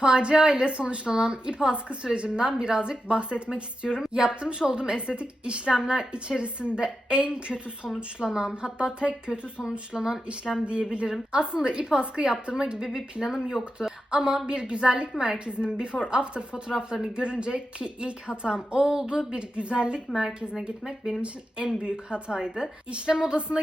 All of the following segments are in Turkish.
Facia ile sonuçlanan ip askı sürecimden birazcık bahsetmek istiyorum. Yaptırmış olduğum estetik işlemler içerisinde en kötü sonuçlanan, hatta tek kötü sonuçlanan işlem diyebilirim. Aslında ip askı yaptırma gibi bir planım yoktu. Ama bir güzellik merkezinin before after fotoğraflarını görünce ki ilk hatam o oldu. Bir güzellik merkezine gitmek benim için en büyük hataydı. İşlem odasına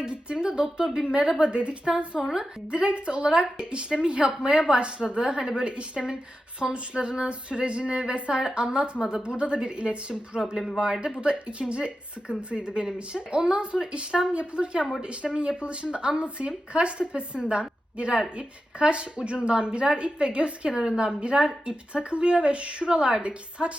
gittiğimde doktor bir merhaba dedikten sonra direkt olarak işlemi yapmaya başladı. Hani böyle işlemin sonuçlarını, sürecini vesaire anlatmadı. Burada da bir iletişim problemi vardı. Bu da ikinci sıkıntıydı benim için. Ondan sonra işlem yapılırken burada işlemin yapılışını da anlatayım. Kaş tepesinden birer ip, kaş ucundan birer ip ve göz kenarından birer ip takılıyor ve şuralardaki saç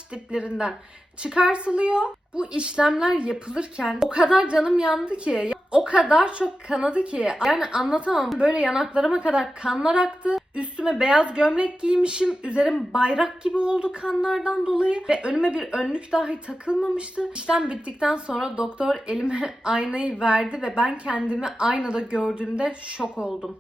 diplerinden çıkartılıyor. Bu işlemler yapılırken o kadar canım yandı ki, o kadar çok kanadı ki yani anlatamam. Böyle yanaklarıma kadar kanlar aktı. Üstüme beyaz gömlek giymişim. Üzerim bayrak gibi oldu kanlardan dolayı ve önüme bir önlük dahi takılmamıştı. İşlem bittikten sonra doktor elime aynayı verdi ve ben kendimi aynada gördüğümde şok oldum.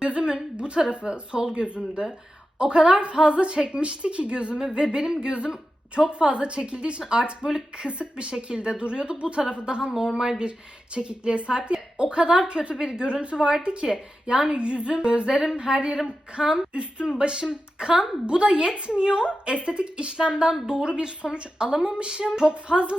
Gözümün bu tarafı sol gözümdü. O kadar fazla çekmişti ki gözümü ve benim gözüm çok fazla çekildiği için artık böyle kısık bir şekilde duruyordu. Bu tarafı daha normal bir çekikliğe sahipti. O kadar kötü bir görüntü vardı ki yani yüzüm, gözlerim, her yerim kan, üstüm, başım kan. Bu da yetmiyor. Estetik işlemden doğru bir sonuç alamamışım. Çok fazla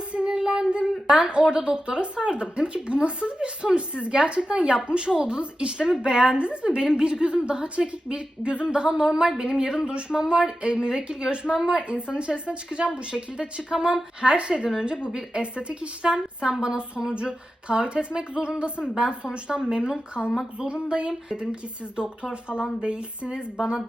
sinirlendim. Ben orada doktora sardım. Dedim ki bu nasıl bir sonuç? Siz gerçekten yapmış olduğunuz işlemi beğendiniz mi? Benim bir gözüm daha çekik, bir gözüm daha normal. Benim yarın duruşmam var, e, müvekkil görüşmem var. İnsanın içerisine çıkacağım. Bu şekilde çıkamam. Her şeyden önce bu bir estetik işlem. Sen bana sonucu taahhüt etmek zorundasın. Ben sonuçtan memnun kalmak zorundayım. Dedim ki siz doktor falan değilsiniz. Bana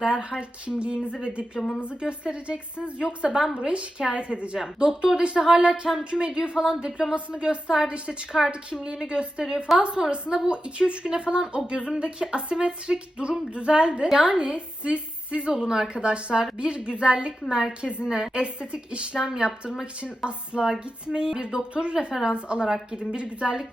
derhal kimliğinizi ve diplomanızı göstereceksiniz. Yoksa ben buraya şikayet edeceğim. Doktor da işte hala kemküm ediyor falan diplomasını gösterdi. işte çıkardı kimliğini gösteriyor falan. Sonrasında bu 2-3 güne falan o gözümdeki asimetrik durum düzeldi. Yani siz siz olun arkadaşlar. Bir güzellik merkezine estetik işlem yaptırmak için asla gitmeyin. Bir doktoru referans alarak gidin. Bir güzellik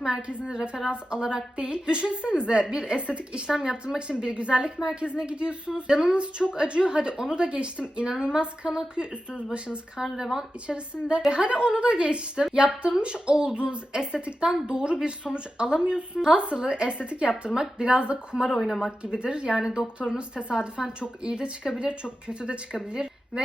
merkezini referans alarak değil. Düşünsenize bir estetik işlem yaptırmak için bir güzellik merkezine gidiyorsunuz. Canınız çok acıyor. Hadi onu da geçtim. İnanılmaz kan akıyor. Üstünüz başınız kan revan içerisinde. Ve hadi onu da geçtim. Yaptırmış olduğunuz estetikten doğru bir sonuç alamıyorsunuz. Hasılı estetik yaptırmak biraz da kumar oynamak gibidir. Yani doktorunuz tesadüfen çok iyi çıkabilir, çok kötü de çıkabilir. Ve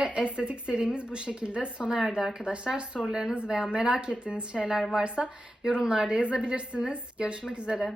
estetik serimiz bu şekilde sona erdi arkadaşlar. Sorularınız veya merak ettiğiniz şeyler varsa yorumlarda yazabilirsiniz. Görüşmek üzere.